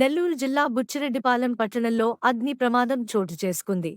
నెల్లూరు జిల్లా బుచ్చిరెడ్డిపాలెం పట్టణంలో అగ్ని ప్రమాదం చోటు చేసుకుంది.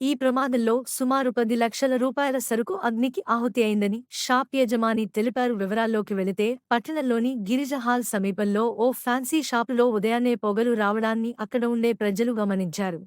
ఈ ప్రమాదంలో సుమారు పది లక్షల రూపాయల సరుకు అగ్నికి ఆహుతి అయిందని షాప్ యజమాని తెలిపారు. వివరాల్లోకి వెళితే పట్టణంలోని గిరిజ హాల్ సమీపంలో ఓ ఫ్యాన్సీ షాపులో ఉదయాన్నే పొగలు రావడాన్ని అక్కడ ఉండే ప్రజలు గమనించారు.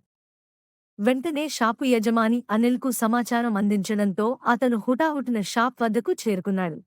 వెంటనే షాపు యజమాని అనిల్కు సమాచారం అందించడంతో అతను హుటాహుటిన షాప్ వద్దకు చేరుకున్నాడు.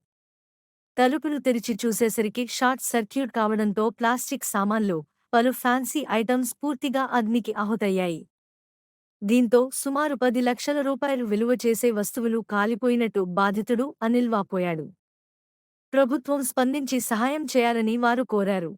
తలుపులు తెరిచి చూసేసరికి షార్ట్ సర్క్యూట్ కావడంతో ప్లాస్టిక్ సామాన్లు పలు ఫ్యాన్సీ ఐటమ్స్ పూర్తిగా అగ్నికి ఆహుతయ్యాయి. దీంతో సుమారు పది లక్షల రూపాయలు విలువ చేసే వస్తువులు కాలిపోయినట్టు బాధితుడు అనిల్ వాపోయాడు. ప్రభుత్వం స్పందించి సహాయం చేయాలని వారు కోరారు.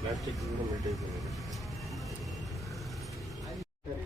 ప్లాస్టిక్ కూడా మెల్ట్ అయిపోయింది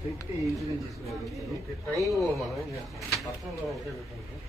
పెట్టి ఇన్సూరెన్స్ తీసుకోవాలి టైం మనం ఏం చేస్తాం పర్సనల్ ఒకే పెట్టుకుంటాం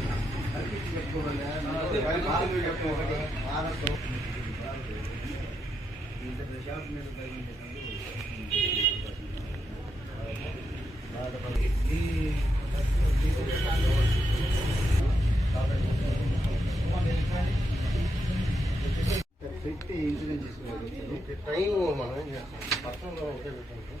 పెట్టి ఇన్సూరెన్స్ తీసుకోవాలి టైం మనం ఏం చేస్తాం పర్సనల్ ఒకే పెట్టుకుంటాం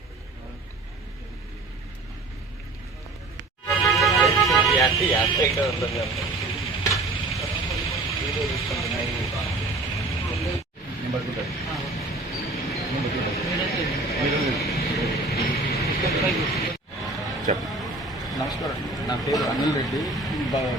యాక్ట్ యాక్ట్ అయితే ఉంటుంది నమస్కారం నా పేరు అనిల్ రెడ్డి.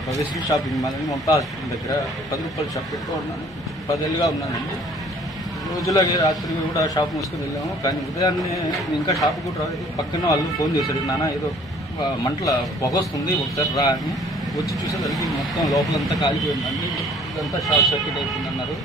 భవిష్యత్ షాపింగ్ మాల్ అని మమతా హాస్పిటల్ దగ్గర పది రూపాయల షాప్ పెట్టుకో ఉన్నాను. పదేళ్ళుగా ఉన్నానండి. రోజులాగే రాత్రి కూడా షాప్ మూసుకొని వెళ్ళాము. కానీ ఉదయాన్నే ఇంకా షాప్ కూడా రాలేదు. పక్కన వాళ్ళు ఫోన్ చేశారు నాన్న ఏదో మంటల పొగ వస్తుంది ఒకసారి రా అని. వచ్చి చూసేసరికి మొత్తం లోపలంతా కాలిపోయిందండి. ఇదంతా షార్ట్ సర్క్యూట్ అయిపోయింది అన్నారు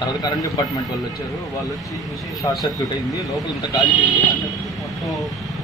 తర్వాత కరెంట్ డిపార్ట్మెంట్ వాళ్ళు వచ్చారు. వాళ్ళు వచ్చి చూసి షార్ట్ సర్క్యూట్ అయింది. లోపలంతా కాలిపోయింది. అన్నట్టు మొత్తం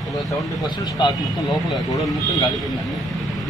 ఒక సెవెంటీ పర్సెంట్ స్టాక్ మొత్తం లోపల గోడలు మొత్తం కాలిపోయిందండి.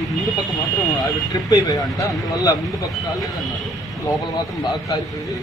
ఈ ముందు పక్క మాత్రం అవి ట్రిప్ అయిపోయాయంట. అందువల్ల ముందు పక్క కాలేదన్నారు లోపల మాత్రం బాగా కాలిపోయి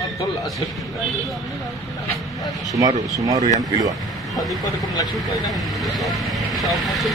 మొత్తం లాస్ అయిపోయింది సుమారు సుమారు ఎంత విలువ? పది పదకొండు లక్షల పైన షాప్ మొత్తం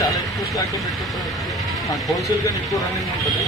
చాలా ఎక్కువ స్టాక్ పెట్టుకుంటారు హోల్సేల్ కానీ ఎక్కువ రన్నింగ్ ఉంటుంది.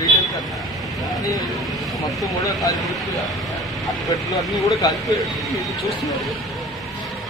రీటైల్ కన్నా. కానీ మొత్తం కూడా కాలిపోయి అప్పట్లో అన్నీ కూడా కాలిపోయాయి. మీరు చూస్తున్నారు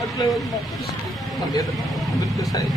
అట్లా ఉంది. మా పరిస్థితి. అభివృద్ధి సాయం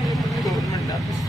గవర్నమెంట్ ఆఫీస్.